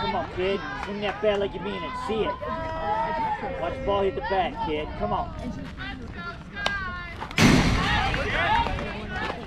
come on, kid. Swing that bat like you mean it. See it. Watch the ball hit the bat, kid. Come on.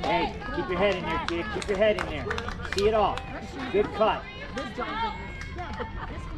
Hey, keep your head in there, kid. Keep your head in there. See it all. Good cut.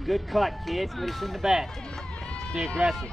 Good cut, kid. Put us in the bat. Stay aggressive.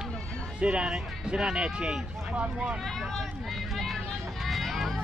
Sit on it. Sit on that change.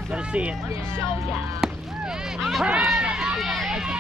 Gotta see it. Show ya.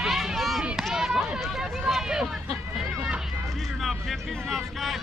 Peter now, kid. Peter now, Sky.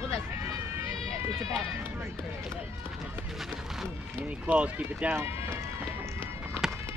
Well, that's, it's a bad Anything close, keep it down.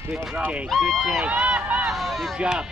Good K, good K. Good job.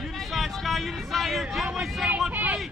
You decide, Sky. You decide here. Can't wait. Say one, three.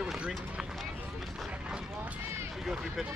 Good with drinking? She go three pitches.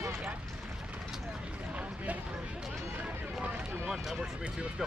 Two one. That works for me too. Let's go.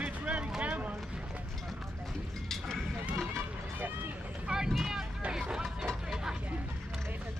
Pitch ready, Cam.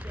You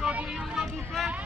go, do you go defense?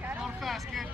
Come on fast, kid.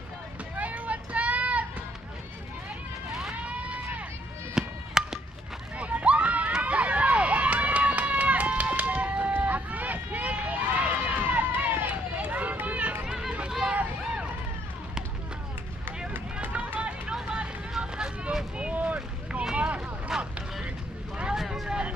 Go, Mara. Come on.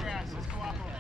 Grass. Let's go off of it.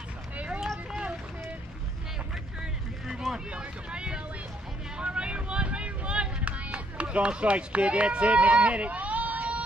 Three one. Throwing strikes, kid. That's it. Make him hit it.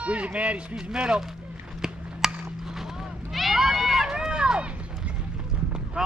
Squeeze it, Maddie. Squeeze the middle.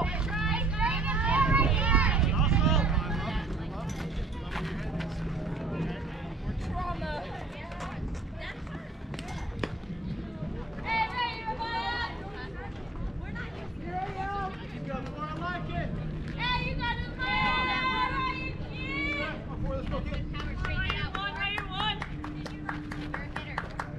You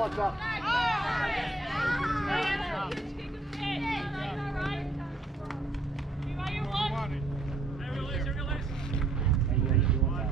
How you guys doing now?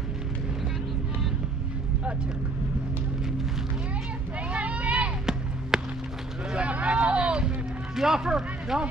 The offer? No?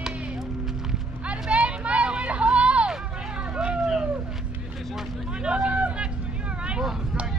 Pull the strike.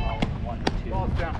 Oh, one, two. Ball's down.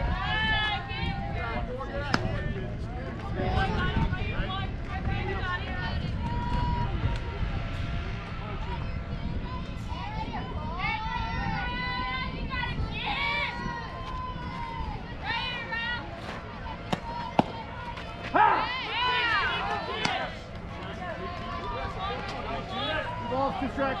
Ball, two strikes.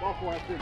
Ball four, that's it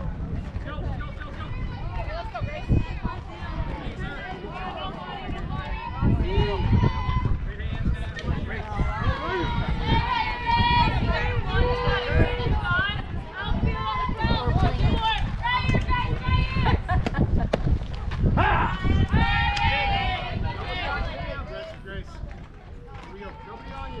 Grace. Here we go. Nobody on you.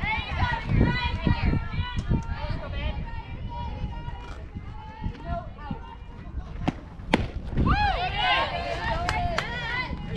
Hey,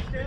stay on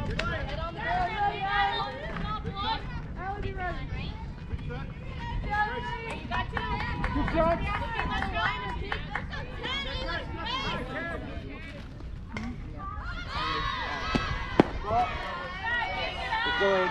play. Good shot. Two strikes. Let's go,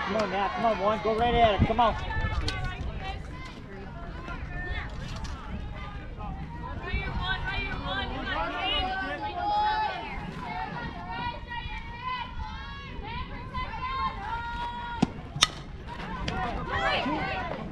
Come on now. Come on, one. Go right at it. Come on. Come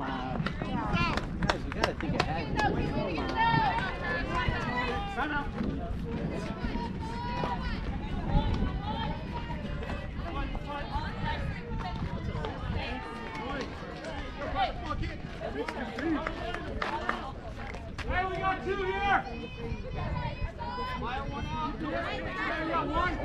on. Guys, we gotta think ahead. Come on. Hey, we got two here. Hey, we got one.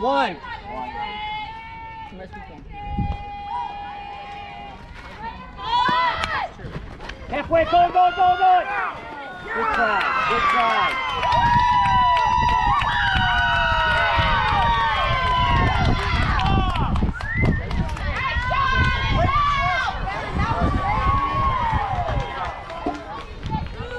One. Halfway, go, go, go, go! Good try, good try.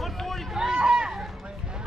One forty-three.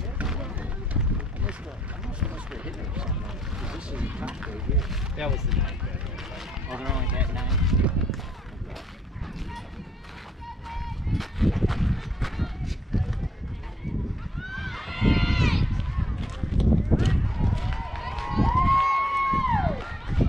I missed the, I must have missed the hit or something. 'cause this is the top right here. That was the nine. Oh, they're only at nine?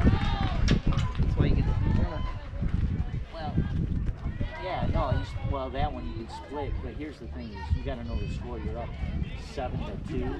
That's why you get the, well, yeah, no, you, s- well, that one you can split, but here's the thing is, you gotta know the score, you're up seven to two,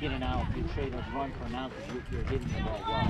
get an out, you trade a run for an out, because you're, you're hitting the ball well.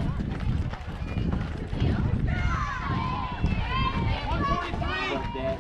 But that,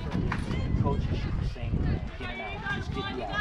coaches should be saying, get an out, just get you out.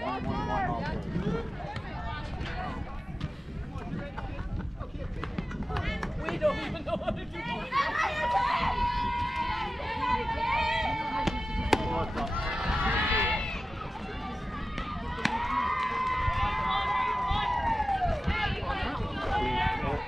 One, one, one, all day.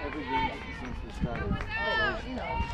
Every game since we started,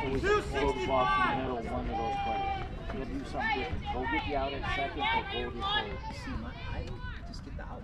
always, always throw the ball to the middle, one of those players. You'll do something different. Go get you out at second or go to third. See, my, I just get the out.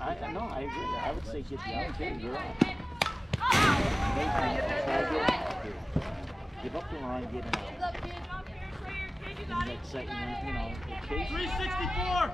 I, I no, I agree. I would say get the out too. You're out. Maybe try to get out here. Give up the run, get an out. And that's second, you know, in case. Three sixty-four.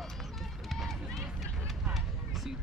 See,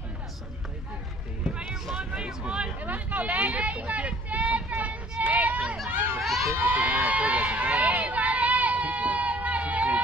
when some play, they, they, second base would Hey, let's go, they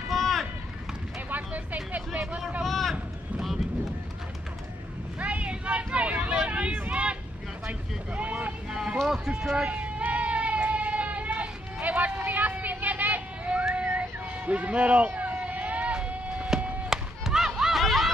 45. Hey, watch their safe pitch, babe. Let's go. Five. Right here, right here, right here, right here. Thank you. Good work now. Come on, two strikes. Hey, watch for the ass speed again, Ned. Squeeze the middle.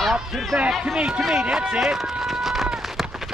Up to the back, to me, to me, that's it.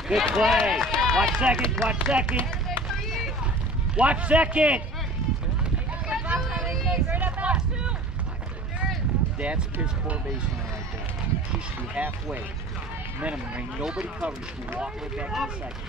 Good play. Watch second, watch second. Watch second. That's his core baseline right there. He should be halfway. Minimum. Ain't nobody covers. You walk right back to the second.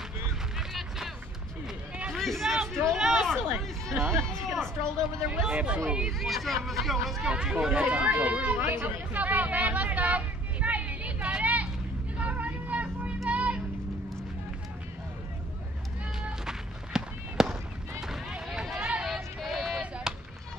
Strolled whistling. Huh? She could have strolled over there whistling. Absolutely. Let's go, let's go, let's go. That's cool. That's on coach. Let's go, man, let's go.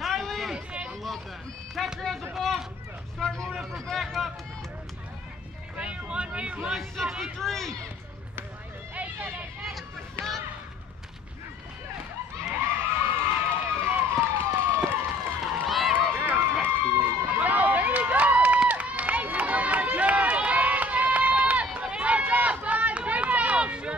Kylie! I love that. Catcher has the ball. Start moving it for backup. Line 63. Go back six, four, two.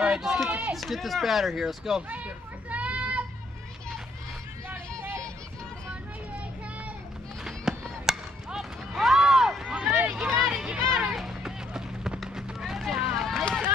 All right, just get, this batter here. Let's go.